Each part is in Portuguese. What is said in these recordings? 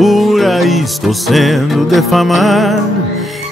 Por aí estou sendo defamado.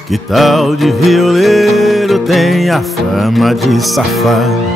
Que tal de violeiro tem a fama de safado?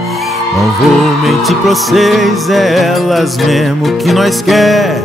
Não vou mentir pra vocês, é elas mesmo que nós quer.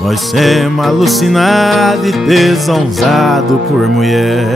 Nós semos alucinados e desonzado por mulher.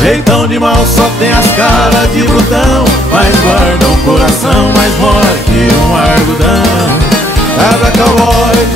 Jeitão de mal só tem as caras de brutão Mas guarda um coração mais mole que um argudão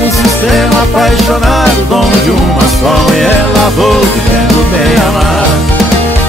um sistema apaixonado Dono de uma só mulher lavou vivendo bem amado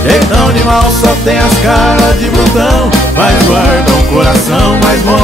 Jeitão de mal só tem as caras de brutão Mas guarda um coração mais mole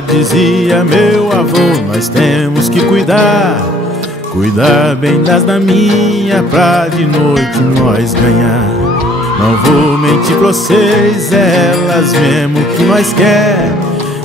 Dizia meu avô, nós temos que cuidar. Cuidar bem das da minha pra de noite nós ganhar. Não vou mentir pra vocês, elas mesmo que nós quer.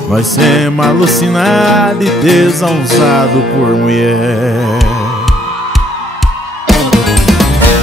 Nós semos alucinado e desansado por mulher.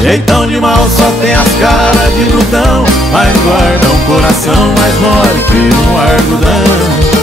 Jeitão de mal só tem as caras de brutão Mas guarda um coração mais mole que um argudão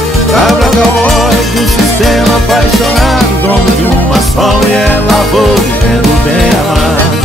Cabra cowboy do sistema apaixonado Dono de uma só mulher lavou vivendo bem amado.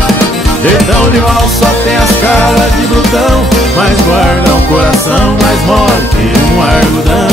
Jeitão de mal só tem as caras de brutão Mas guarda um coração mais mole que um argudão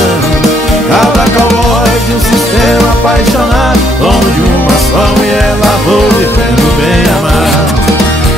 Cabra cowboy de um sistema apaixonado Dono de uma só mulher lavou vivendo bem amado.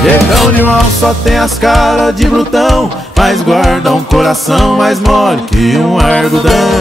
Jeitão de mal só tem as caras de brutão Mas guarda um coração mais mole que um argudão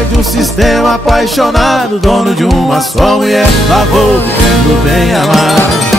cowboy de um sistema apaixonado Dono de uma só mulher Lavou vivendo bem amado.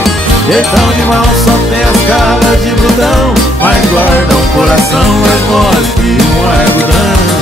Jeitão de mal só tem as caras de brutão Mas guarda um coração mais mole que um argudão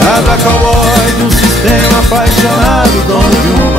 Cabra cowboy de um sistema apaixonado Dono de uma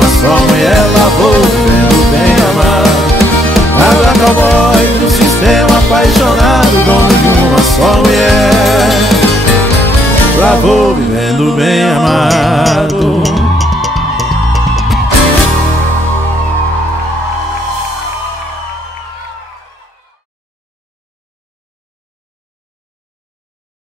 vivendo bem amado